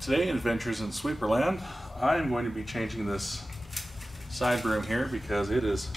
Today in Adventures in Sweeperland, I am going to be changing this side broom here because it is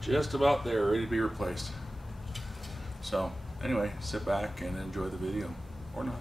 just about there, ready to be replaced. So, anyway, sit back and enjoy the video, or not.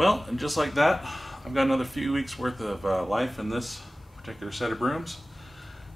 Well, and just like that, I've got another few weeks worth of uh, life in this particular set of brooms.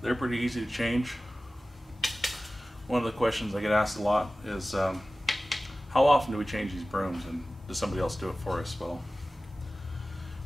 They're pretty easy to change. One of the questions I get asked a lot is, um, how often do we change these brooms and does somebody else do it for us? Well,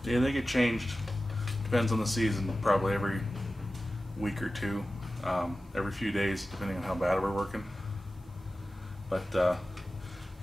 yeah, they get changed. Depends on the season, probably every week or two, um, every few days, depending on how bad we're working. But uh,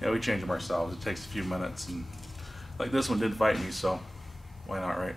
yeah, we change them ourselves. It takes a few minutes and like this one did fight me, so why not, right?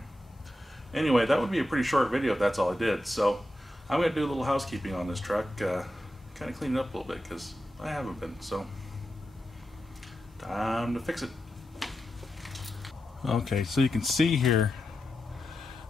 Anyway, that would be a pretty short video if that's all I did. So I'm going to do a little housekeeping on this truck, uh, kind of clean it up a little bit because I haven't been. So time to fix it. Okay, so you can see here,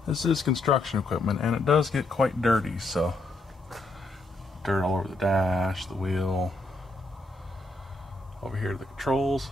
this is construction equipment and it does get quite dirty. So dirt all over the dash, the wheel, over here to the controls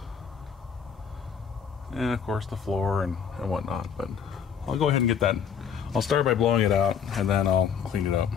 and of course the floor and, and whatnot but I'll go ahead and get that. I'll start by blowing it out and then I'll clean it up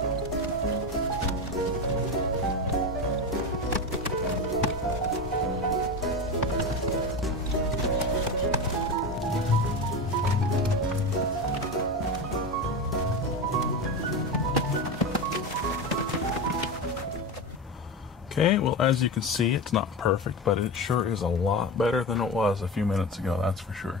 Okay, well as you can see it's not perfect, but it sure is a lot better than it was a few minutes ago, that's for sure.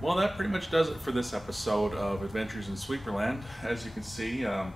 Well, that pretty much does it for this episode of Adventures in Sweeperland. As you can see, um,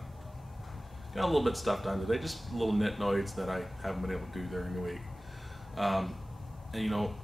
got a little bit stuff done today, just little nitnoids that I haven't been able to do during the week. Um, and you know,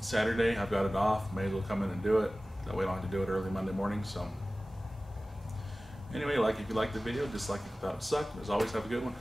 Saturday, I've got it off. May as well come in and do it. That way I don't have to do it early Monday morning. So, anyway, like if you liked the video, dislike it sucked. As always, have a good one.